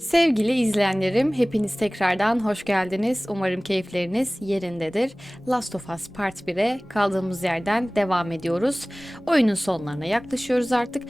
Sevgili izleyenlerim, hepiniz tekrardan hoş geldiniz. Umarım keyifleriniz yerindedir. Last of Us Part 1'e kaldığımız yerden devam ediyoruz. Oyunun sonlarına yaklaşıyoruz artık.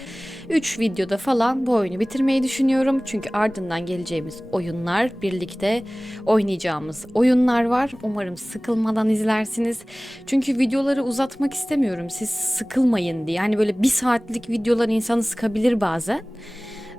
3 videoda falan bu oyunu bitirmeyi düşünüyorum. Çünkü ardından geleceğimiz oyunlar, birlikte oynayacağımız oyunlar var. Umarım sıkılmadan izlersiniz. Çünkü videoları uzatmak istemiyorum. Siz sıkılmayın diye. Yani böyle bir saatlik videolar insanı sıkabilir bazen.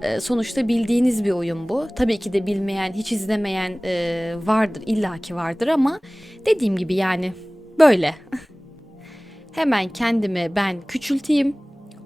Ee, sonuçta bildiğiniz bir oyun bu. Tabii ki de bilmeyen, hiç izlemeyen e, vardır, illaki vardır ama dediğim gibi yani böyle. Hemen kendimi ben küçülteyim,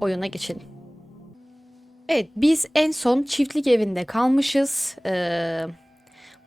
oyuna geçelim. Evet, biz en son çiftlik evinde kalmışız. Ee,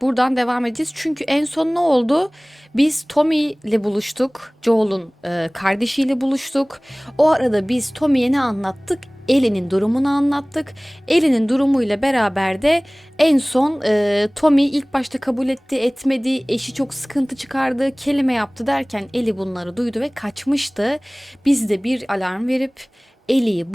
buradan devam edeceğiz. Çünkü en son ne oldu? Biz Tommy ile buluştuk. Joel'un e, kardeşiyle buluştuk. O arada biz Tommy'ye ne anlattık? Ellie'nin durumunu anlattık. Ellie'nin durumuyla beraber de en son e, Tommy ilk başta kabul etti, etmedi, eşi çok sıkıntı çıkardı, kelime yaptı derken Ellie bunları duydu ve kaçmıştı. Biz de bir alarm verip Ellie'yi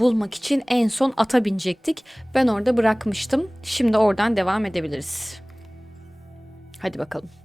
bulmak için en son ata binecektik. Ben orada bırakmıştım. Şimdi oradan devam edebiliriz. Hadi bakalım.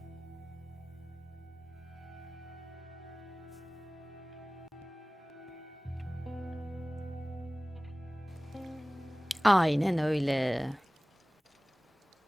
Aynen öyle.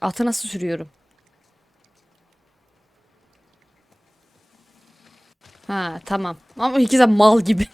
Atı nasıl sürüyorum? Ha tamam. Ama ikisi mal gibi.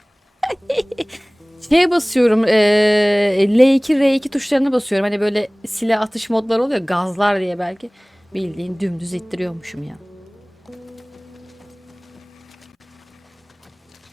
Şeye basıyorum. eee, L2 R2 tuşlarına basıyorum. Hani böyle silah atış modları oluyor. Gazlar diye belki. Bildiğin dümdüz ittiriyormuşum ya.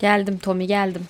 Geldim Tommy geldim.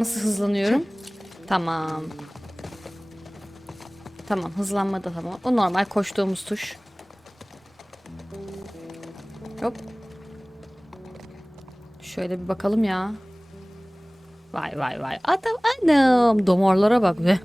Nasıl hızlanıyorum? Tamam. Tamam hızlanma da tamam. O normal koştuğumuz tuş. Hop. Şöyle bir bakalım ya. Vay vay vay. Adam anam. Damarlara bak be.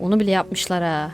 Onu bile yapmışlar ha.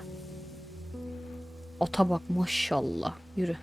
Ota bak maşallah. Yürü.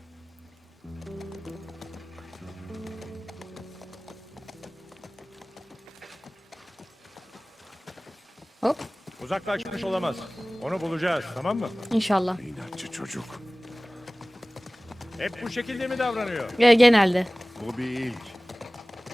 Uzaklaşmış olamaz. Onu bulacağız, tamam mı? İnşallah. İnatçı çocuk. Hep bu şekilde mi davranıyor? Ya, genelde. Bu bir ilk.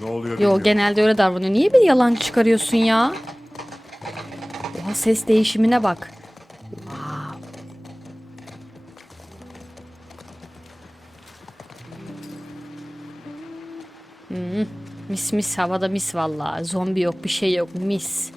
Ne oluyor Yo bilmiyorum. genelde öyle davranıyor. Niye bir yalan çıkarıyorsun ya? Oha ses değişimine bak. Wow. Hmm, mis mis havada mis vallahi. Zombi yok bir şey yok mis.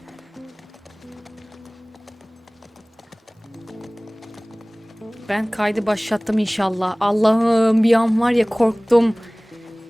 Ben kaydı başlattım inşallah. Allah'ım bir an var ya korktum.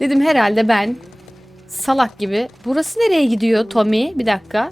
Dedim herhalde ben salak gibi. Burası nereye gidiyor Tommy? Bir dakika.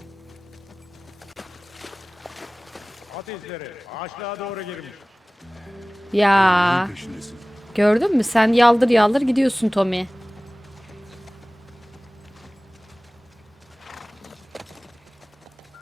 At izleri ağaçlığa doğru girmiş. Ya gördün mü? Sen yaldır yaldır gidiyorsun Tommy.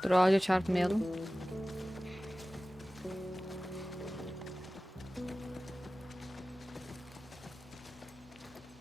Dur ağaca çarpmayalım.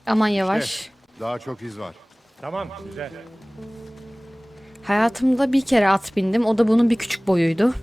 Aman yavaş. Daha çok iz var. Tamam, güzel. Hayatımda bir kere at bindim. O da bunun bir küçük boyuydu.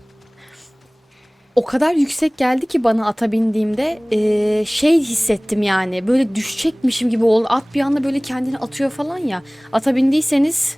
O kadar yüksek geldi ki bana ata bindiğimde eee, şey hissettim yani. Böyle düşecekmişim gibi oldu. At bir anda böyle kendini atıyor falan ya. Ata bindiyseniz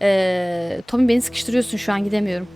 eee Tommy beni sıkıştırıyorsun şu an gidemiyorum.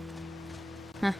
Heh.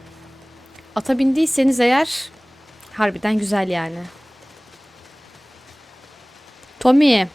Ata bindiyseniz eğer harbiden güzel yani. Tommy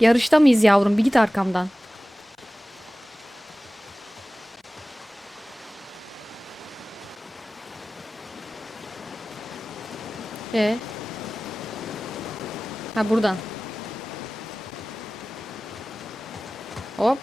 yarışta mıyız yavrum? Bir git arkamdan. E. Ha buradan. Hop.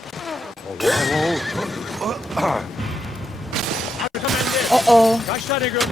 Oo. Kaç tane gördün?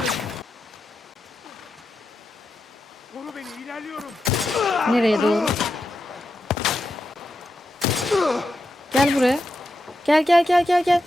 Koru beni ilerliyorum. Nereye doğru? Gel gel gel gel gel.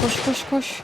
Koş koş koş.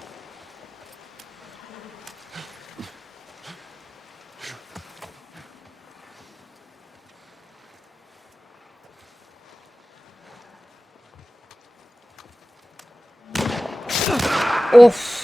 Of.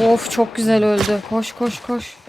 Of çok güzel öldü. Koş koş koş.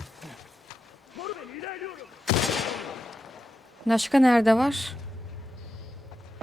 Başka nerede var?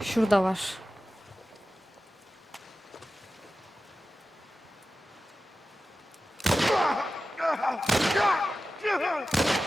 Şurada var.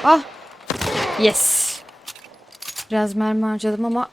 Ah. Yes. Biraz mermi harcadım ama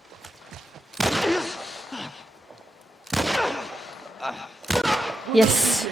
Yes.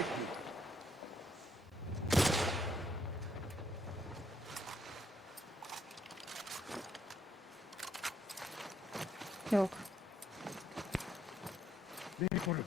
Yok. Beni koru.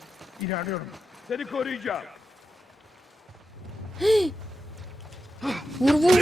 İlerliyorum. Seni koruyacağım. Vur vur vur.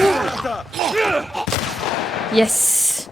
Yes.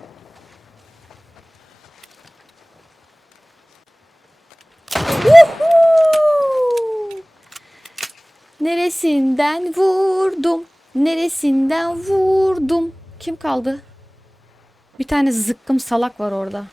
Woohoo! Neresinden vurdum? Neresinden vurdum? Kim kaldı? Bir tane zıkkım salak var orada.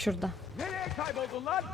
Şurada. Nereye kayboldun lan?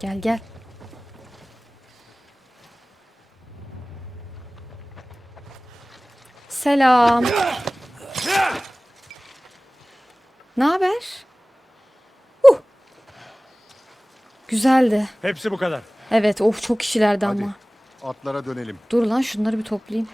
Gel gel. Selam. Ne haber? Uh. Güzeldi. Hepsi bu kadar. Evet, of çok kişilerdi Hadi. ama. Atlara dönelim. Dur lan şunları bir toplayayım.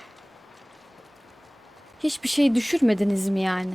Hiçbir şey düşürmediniz mi yani?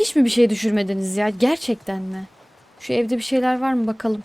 Hiç mi bir şey düşürmediniz ya? Gerçekten mi? Şu evde bir şeyler var mı bakalım.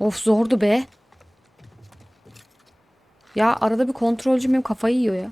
Of zordu be. Ya arada bir kontrolcüm benim kafayı yiyor ya.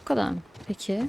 Bu kadar mı? Peki.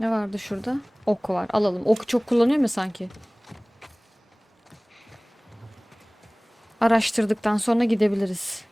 Ne vardı şurada? Ok var. Alalım. Ok çok kullanıyor mu sanki? Araştırdıktan sonra gidebiliriz.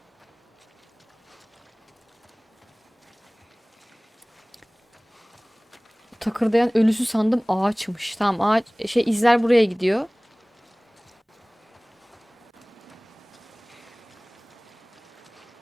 Takırdayan ölüsü sandım ağaçmış. Tamam ağaç şey izler buraya gidiyor.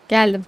Geldim.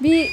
Bir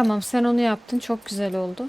Tamam sen onu yaptın. Çok güzel oldu.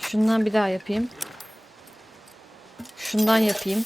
Şundan bir daha yapayım. Şundan yapayım.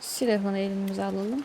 Silahını elimize alalım.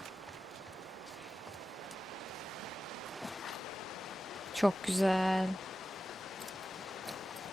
Çok güzel.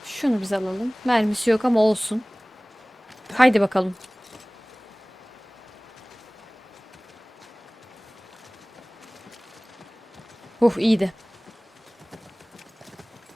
Şunu biz alalım. Mermisi yok ama olsun. Haydi bakalım. Uh iyiydi.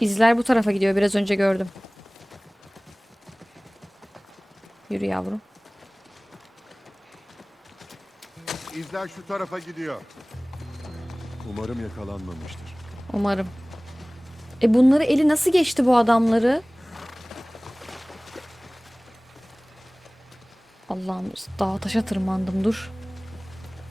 İzler bu tarafa gidiyor. Biraz önce gördüm. Yürü yavrum. İzler şu tarafa gidiyor. Umarım yakalanmamıştır. Umarım. E bunları eli nasıl geçti bu adamları? Allah'ım dağa taşa tırmandım dur.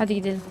Hadi gidelim.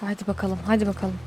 Hadi bakalım, hadi bakalım.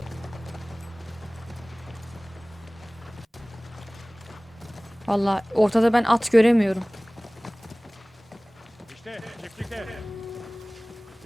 Vallahi ortada ben at göremiyorum. İşte çiftlikte.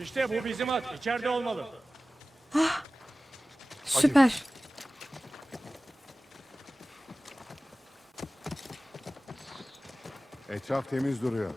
İşte bu bizim at. İçeride olmalı. Süper. Etraf temiz duruyor.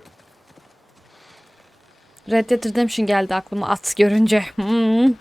Red Dead Redemption geldi aklıma at görünce. Hmm.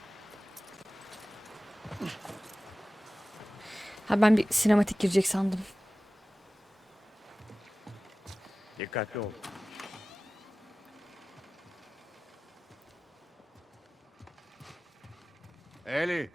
Ha ben bir sinematik girecek sandım. Dikkatli ol. Eli.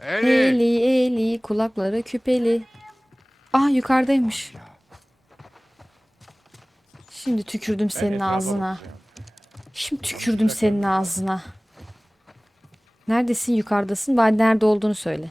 Eli. Eli eli kulakları küpeli. Aa yukarıdaymış. Şimdi tükürdüm senin ağzına. Şimdi tükürdüm senin ağzına. Neredesin? Yukarıdasın. Bari nerede olduğunu söyle.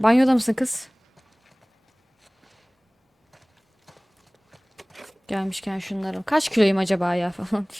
Banyoda mısın kız? Gelmişken şunlarım. Kaç kiloyum acaba ya falan.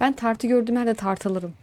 Ben tartı gördüğüm yerde tartılırım.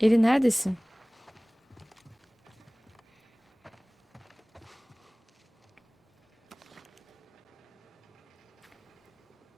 Eli neredesin?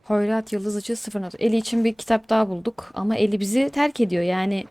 Hoyrat Yıldız Açı 0 not. Eli için bir kitap daha bulduk. Ama Eli bizi terk ediyor yani.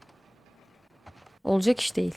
Olacak iş değil.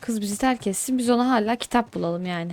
Kız bizi terk etsin biz ona hala kitap bulalım yani.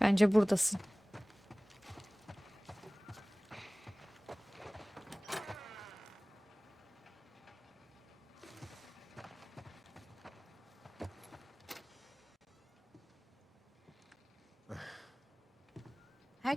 Bence buradasın.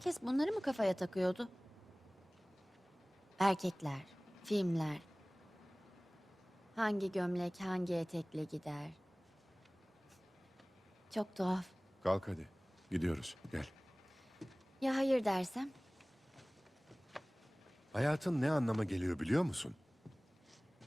Herkes bunları mı kafaya takıyordu? Erkekler, filmler. Hangi gömlek hangi etekle gider? Çok tuhaf. Kalk hadi. Gidiyoruz. Gel. Ya hayır dersem? Hayatın ne anlama geliyor biliyor musun?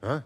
Ha?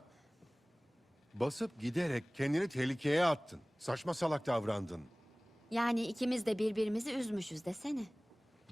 Basıp giderek kendini tehlikeye attın. Saçma salak davrandın. Yani ikimiz de birbirimizi üzmüşüz desene.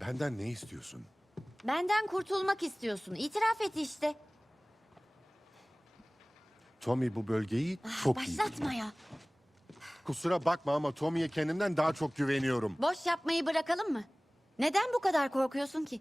Benden ne istiyorsun? Benden kurtulmak istiyorsun. İtiraf et işte. Tommy bu bölgeyi çok iyi Başlatma ya. Kusura bakma ama Tommy'ye kendimden daha çok güveniyorum. Boş yapmayı bırakalım mı? Neden bu kadar korkuyorsun ki?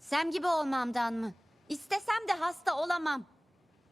Sem gibi olmamdan mı? İstesem de hasta olamam.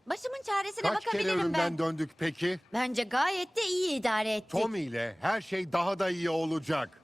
Başımın çaresine Kaç kere bakabilirim ben. döndük peki? Bence gayet de iyi idare ettik. Tommy ile her şey daha da iyi olacak.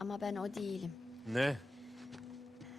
Ama ben o değilim. Ne?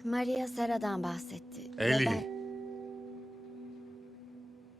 Maria Sera'dan bahsetti. Ve Eli. ben-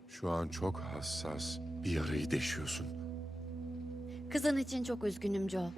Şu an çok hassas bir yarayı deşiyorsun. Kızın için çok üzgünüm Joel.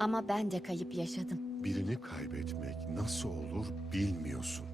Ama ben de kayıp yaşadım. Birini kaybetmek nasıl olur bilmiyorsun.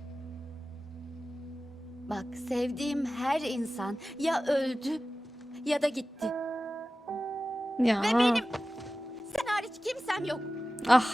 Bak sevdiğim her insan ya öldü ya da gitti. Ya. Ve benim sen hariç kimsem yok. Ah.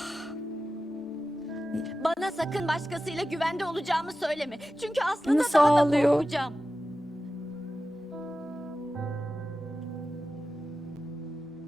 Bana sakın başkasıyla güvende olacağımı söyleme. Çünkü aslında Nasıl daha da ağlıyor? korkacağım.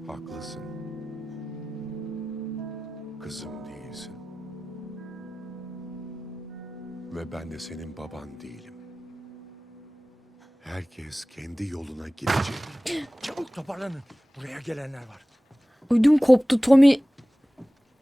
Haklısın. Kızım değilsin. Ve ben de senin baban değilim. Herkes kendi yoluna gidecek. Çabuk toparlanın. Buraya gelenler var. Ödüm koptu Tommy.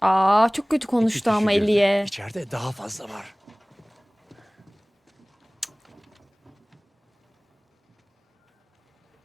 Aa çok kötü konuştu kişi ama girdi. Eli'ye. İçeride daha fazla var.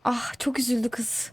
Ah çok üzüldü kız.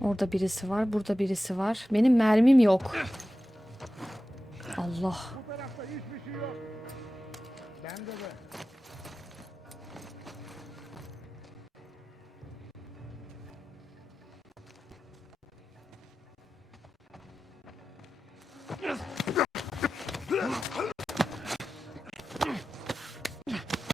Orada birisi var, burada birisi var. Benim mermim yok. Allah. De.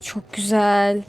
Çok güzel.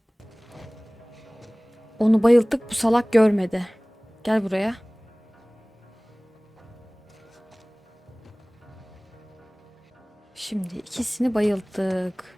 Onu bayılttık bu salak görmedi. Gel buraya. İkisini bayılttık.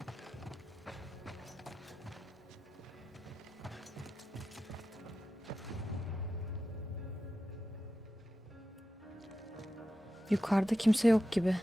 Yukarıda kimse yok gibi.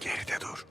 Geride dur.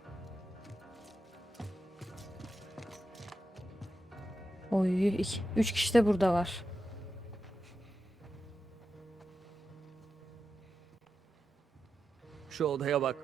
Oy, iki, üç kişi de burada var. Şu odaya bak.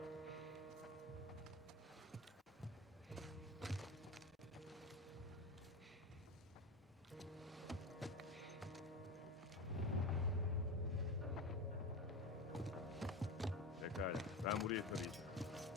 Pekala. Ben burayı tarayacağım.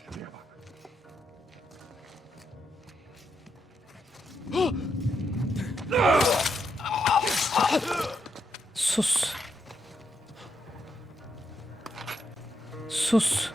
Şuraya bak. Sus. Sus.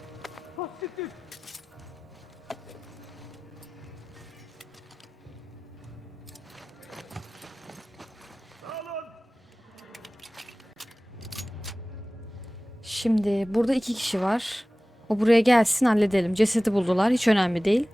Şimdi burada iki kişi var. O buraya gelsin halledelim. Cesedi buldular. Hiç önemli değil.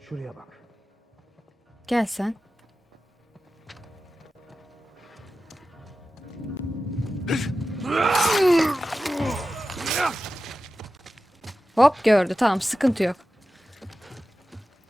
Şuraya bak. Gel sen. Hop gördü. Tamam sıkıntı yok.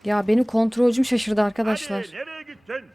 Ya benim kontrolcüm şaşırdı arkadaşlar. Hadi, nereye gittin?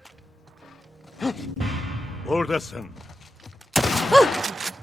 Buradasın.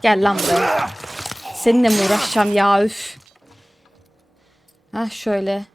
Gel lan buraya. Seninle mi uğraşacağım ya üf. Hah şöyle.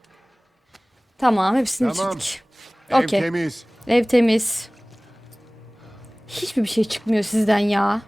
Tamam hepsini Tamam. bitirdik. Ev Okey. temiz. Ev temiz. Hiçbir bir şey çıkmıyor sizden ya.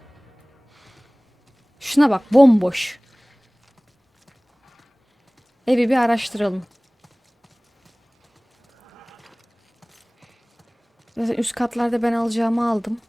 Şuna bak bomboş. Evi bir araştıralım. Zaten üst katlarda ben alacağımı aldım.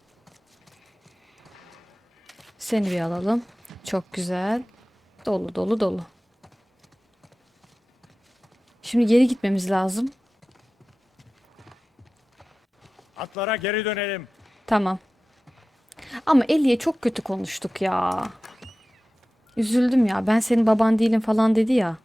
Seni bir alalım. Çok güzel. Dolu dolu dolu. Şimdi geri gitmemiz lazım. Atlara geri dönelim. Tamam. Ama Eli'ye çok kötü konuştuk ya. Üzüldüm ya. Ben senin baban değilim falan dedi ya.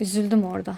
Üzüldüm orada.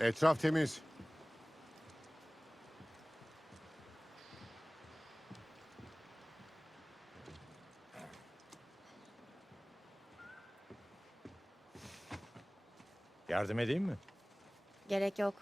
Etraf temiz. Yardım edeyim mi? Gerek yok.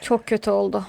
Çok kötü oldu.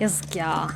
Yazık ya.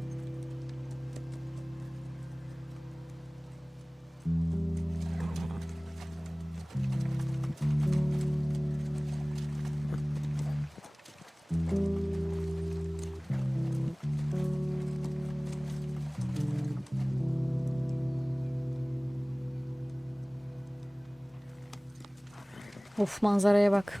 Of manzaraya bak.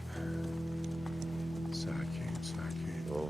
Sakin, sakin. O.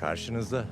Karşınızda.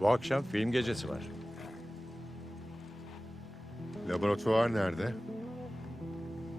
Bu akşam film gecesi var. Laboratuvar nerede?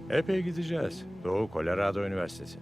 Epey gideceğiz. Doğu Colorado Üniversitesi.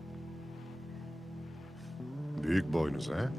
Büyük boynuz ha?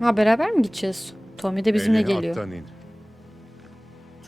Ha beraber mi gideceğiz? Tommy de bizimle Beni geliyor. attan in.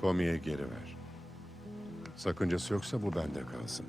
Tommy'ye geri ver. Sakıncası yoksa bu bende kalsın.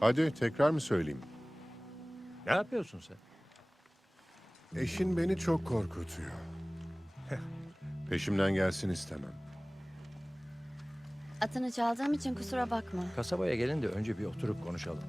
Hadi tekrar mı söyleyeyim? Ne yapıyorsun sen? Eşin beni çok korkutuyor. Peşimden gelsin istemem. Atını çaldığım için kusura bakma. Kasabaya gelin de önce bir oturup konuşalım.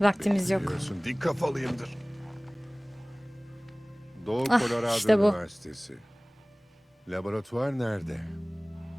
Vaktimiz yok. Biliyorsun dik kafalıyımdır. Doğu Ah, Colorado işte bu. Üniversitesi. Laboratuvar nerede?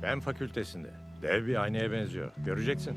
Fen fakültesinde. Dev bir aynaya benziyor. Göreceksin.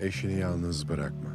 Eşini yalnız bırakma.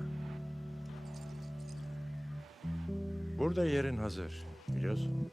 Burada yerin hazır. Biliyorsun.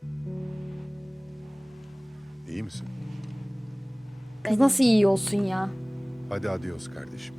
İyi misin? Kız nasıl iyi olsun ya? Hadi adios kardeşim.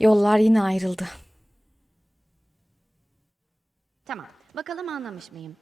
Yollar yine ayrıldı. Tamam. Bakalım anlamış mıyım?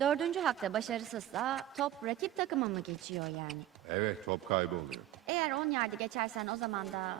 Dördüncü hakta başarısızsa top rakip takıma mı geçiyor yani? Evet top kaybı oluyor. Eğer 10 yardı geçersen o zaman da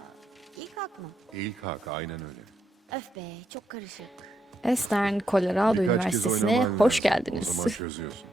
ilk hak mı? İlk hak aynen öyle. Öf be çok karışık. Eastern Colorado Birkaç kez Üniversitesi'ne oynaman hoş lazım. geldiniz. O zaman çözüyorsun.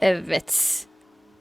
Evet.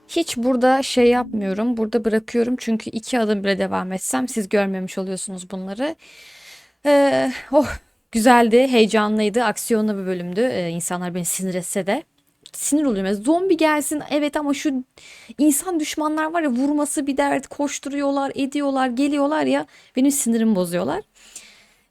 Hiç burada şey yapmıyorum. Burada bırakıyorum. Çünkü iki adım bile devam etsem siz görmemiş oluyorsunuz bunları. Ee, oh güzeldi, heyecanlıydı, aksiyonlu bir bölümdü. Ee, insanlar beni sinir etse de. Sinir oluyorum. Yani zombi gelsin evet ama şu insan düşmanlar var ya vurması bir dert. Koşturuyorlar, ediyorlar, geliyorlar ya benim sinirimi bozuyorlar.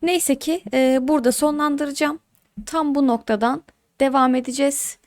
Neyse ki e, burada sonlandıracağım. Tam bu noktadan devam edeceğiz.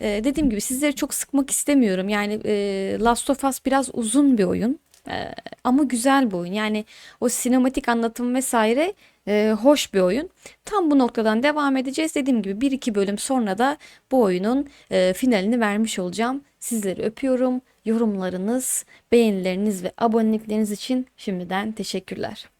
Ee, dediğim gibi sizleri çok sıkmak istemiyorum. Yani e, Last of Us biraz uzun bir oyun. Ee, ama güzel bir oyun. Yani o sinematik anlatım vesaire e, hoş bir oyun. Tam bu noktadan devam edeceğiz. Dediğim gibi bir iki bölüm sonra da bu oyunun e, finalini vermiş olacağım. Sizleri öpüyorum. Yorumlarınız, beğenileriniz ve abonelikleriniz için şimdiden teşekkürler.